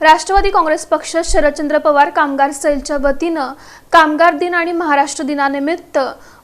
राष्ट्रवादी काँग्रेस पक्ष शरदचंद्र पवार कामगार सेलच्या वतीनं कामगार दिन आणि महाराष्ट्र दिनानिमित्त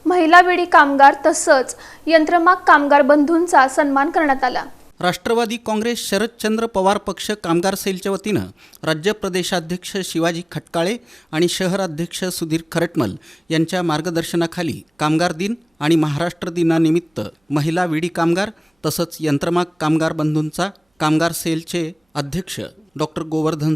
महिला वेळी कामगार तसंच यंत्रमाग कामगार बंधूंचा सन्मान करण्यात आला. राष्ट्रवादी काँग्रेस शरदचंद्र पवार पक्ष कामगार सेलच्या वतीनं राज्य प्रदेशाध्यक्ष शिवाजी खटकाळे आणि शहराध्यक्ष सुधीर खरटमल यांच्या मार्गदर्शनाखाली कामगार दिन आणि महाराष्ट्र दिनानिमित्त महिला विडी कामगार तसंच यंत्रमाग कामगार बंधूंचा कामगार सेलचे अध्यक्ष डॉक्टर गोवर्धन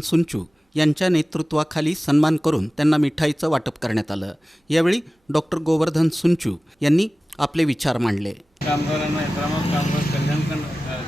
सुंचू यांच्या नेतृत्वाखाली सन्मान करून त्यांना मिठाईचं वाटप करण्यात आलं. यावेळी डॉक्टर गोवर्धन सुंचू यांनी आपले विचार मांडले. कामगारांना यंत्रमाग कामगार कल्याण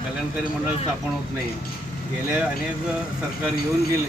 कल्याणकारी मंडळ स्थापन होत नाही. गेले अनेक सरकार येऊन गेले.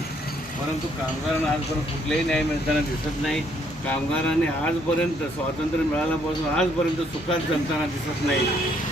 परंतु कामगारांना आजपर्यंत कुठलाही न्याय मिळताना दिसत नाही. कामगारांनी आजपर्यंत स्वातंत्र्य मिळाल्यापासून आजपर्यंत सुखात जमताना दिसत नाही.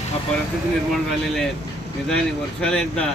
हा परिस्थिती निर्माण झालेली आहे. निदान वर्षाला एकदा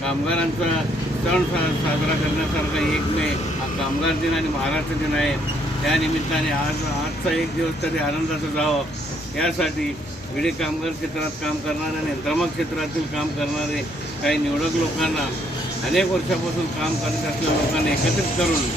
कामगारांचा सण सा साजरा करण्यासारखा एक मे हा कामगार दिन आणि महाराष्ट्र दिन आहे. त्यानिमित्ताने आज आजचा एक दिवस तरी आनंदाचा जावं. यासाठी विडी कामगार क्षेत्रात काम करणारे आणि यंत्रमाग क्षेत्रातील काम करणारे काही निवडक लोकांना अनेक वर्षापासून काम करत असलेल्या लोकांना एकत्रित करून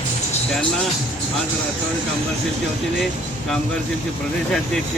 त्यांना आज राष्ट्रवादी कामगार सेलच्या वतीने कामगार सेलचे प्रदेशाध्यक्ष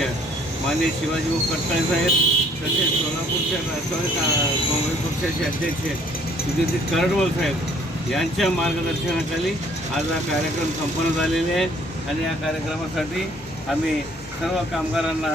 माननीय शिवाजी कट्टाळे साहेब तसेच सोलापूरच्या राष्ट्रवादी काँग्रेस पक्षाचे अध्यक्ष सुधीर करडवल साहेब यांच्या मार्गदर्शनाखाली आज हा कार्यक्रम संपन्न झालेले आहे. आणि या कार्यक्रमासाठी आम्ही सर्व कामगारांना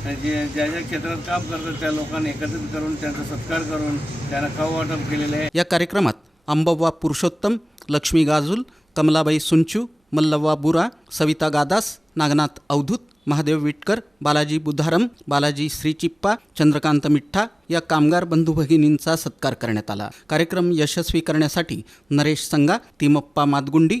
जे ज्या ज्या क्षेत्रात काम करतात त्या लोकांना एकत्रित करून त्यांचा सत्कार करून त्यांना खाऊ वाटप केलेले आहे. या कार्यक्रमात अंबव्वा पुरुषोत्तम लक्ष्मी गाजूल कमलाबाई सुंचू मल्लव्वा बुरा सविता गादास नागनाथ अवधूत महादेव विटकर बालाजी बुधारम बालाजी श्रीचिप्पा चंद्रकांत मिठ्ठा या कामगार बंधू भगिनींचा सत्कार करण्यात आला. कार्यक्रम यशस्वी करण्यासाठी नरेश संगा तिमप्पा मातगुंडी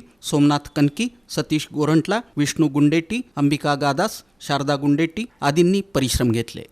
सोमनाथ कनकी सतीश गोरंटला विष्णू गुंडेटी अंबिका गादास शारदा गुंडेटी आदींनी परिश्रम घेतले.